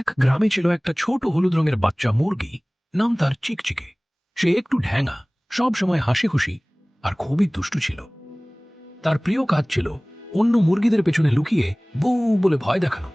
এক গ্রামে ছিল একটা ছোট হলুদ রঙের বাচ্চা মুরগি, নাম তার চিকচিকে। সে একটু ঢ্যাঙা, সব সময় হাসি খুশি আর খুবই দুষ্টু ছিল। তার প্রিয় কাজ ছিল অন্য মুরগিদের পেছনে লুকিয়ে বউ বলে ভয় দেখানো।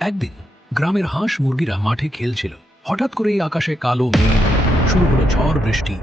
একদিন গ্রামের হাঁস মুরগিরা মাঠে খেলছিল। হঠাৎ করেই আকাশে কালো মেঘ, শুরু হলো ঝড় বৃষ্টি।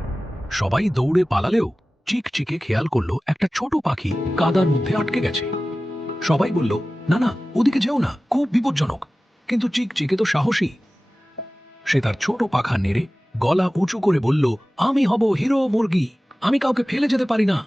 সবাই দৌড়ে পালালেও চিকচিকে খেয়াল করল একটা ছোট পাখি কাদার মধ্যে আটকে গেছে। সবাই বলল, না না, ওদিকে যেও না, খুব বিপজ্জনক। কিন্তু চিকচিকে তো সাহসী। সে তার ছোট পাখা নেড়ে গলা উঁচু করে বলল, আমি হব হিরো মুরগি, আমি কাউকে ফেলে যেতে পারি না।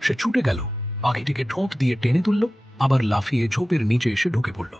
সে ছুটে গেল, পাখিটিকে ঠোঁট দিয়ে টেনে তুলল, আবার লাফিয়ে ঝোপের নিচে এসে ঢুকে পড়ল।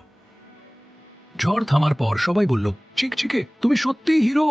ঝড় থামার পর সবাই বলল চিকচিকে তুমি সত্যিই হিরো?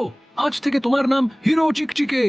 আজ থেকে তোমার নাম হিরো চিকচিকে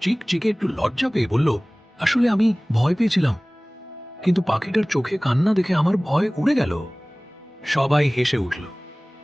চিকচিকে একটু লজ্জা পেয়ে বলল, আসলে আমি ভয় পেয়েছিলাম, কিন্তু পাখিটার চোখে কান্না দেখে আমার ভয় উড়ে গেল। সবাই হেসে উঠল।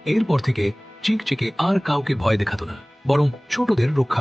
এরপর থেকে চিকচিকে আর কাউকে ভয় দেখাতো না বরং ছোটদের রক্ষা